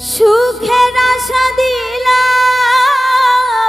সুখের আশা দিলা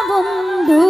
বন্ধু।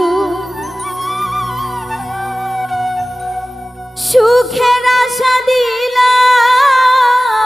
সুখের আশা দিলা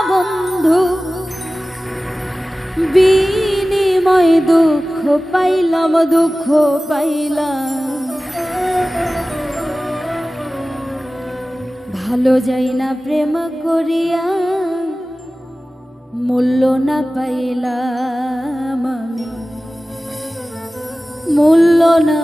বন্ধু। বিনিময় দুঃখ পাইলাম দুঃখ পাইলাম। ভালো যাই না প্রেম করিয়া মূল্য না পাইলাম আমি। মূল্য না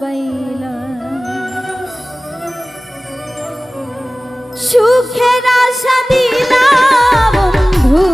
পাইলাম। সুখের আশা দিলাম বন্ধু।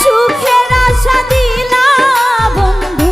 সুখের আশা দিলাম বন্ধু।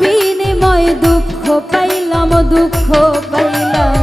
বিনিময় দুঃখ পাইলাম দুঃখ পাইলাম।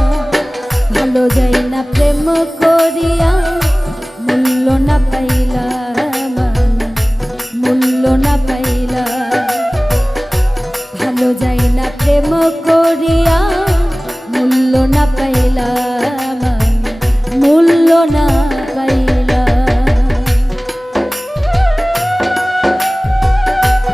ভালো যাই না প্রেম করিয়া। মূল্য না পাইলাম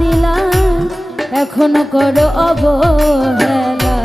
দিলাম এখনও করো অবহেলা।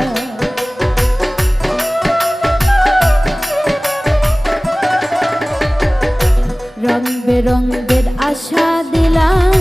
রং বেরঙের আশা দিলাম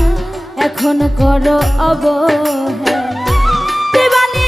এখনও করো অবহেলা। দেবানি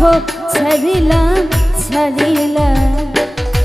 পন্থ ছাড়িলাম ছাড়িলাম।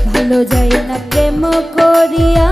ভালো যাই না প্রেম করিয়া,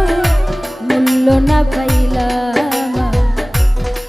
মূল্য না পাইলাম।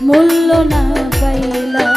মূল্য না পাইলাম।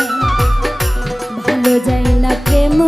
ভালো যাই না প্রেম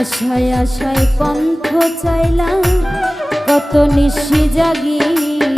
আশায় আশায় পন্থ চাইলাম কত নিশি জাগিলাম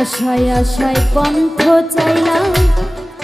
আশায় আশায় পন্থ চাইলাম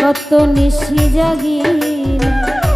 কত নিশি জাগিলাম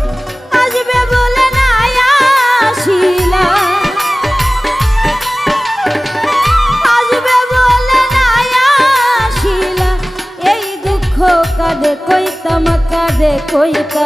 কাঁদে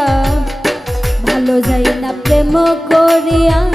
ভালো যাই না প্রেম করিয়া,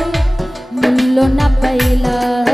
মূল্য না পাইলা।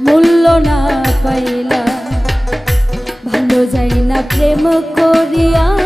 মূল্য না পাইলা। ভালো যাই না প্রেম করিয়া,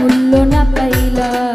মূল্য না পাইলা।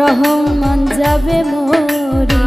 রহমান যাবে মরি।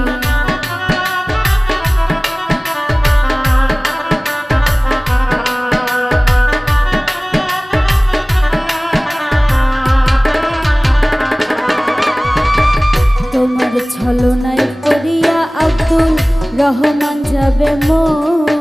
তোমার ছলনায় করিয়া আব্দুল রহমান যাবে মরি।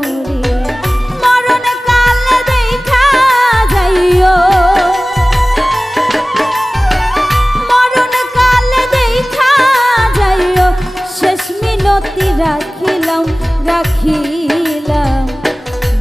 মিনতি রাখিলাম রাখিলাম।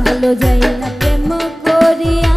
ভালো যাই না প্রেম করিয়া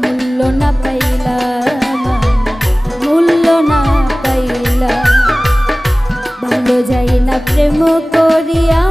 মূল্য না পাইলাম, মূল্য না পাইলাম। ভালো যাই না প্রেম করিয়া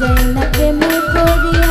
যাই না প্রেম করিয়া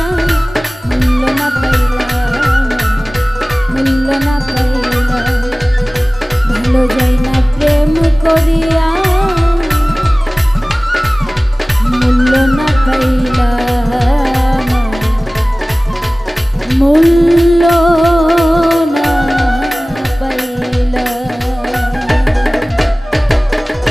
মূল্য না পাইলাম মূল্য না পাইলাম। ভালো যাই না প্রেম করিয়া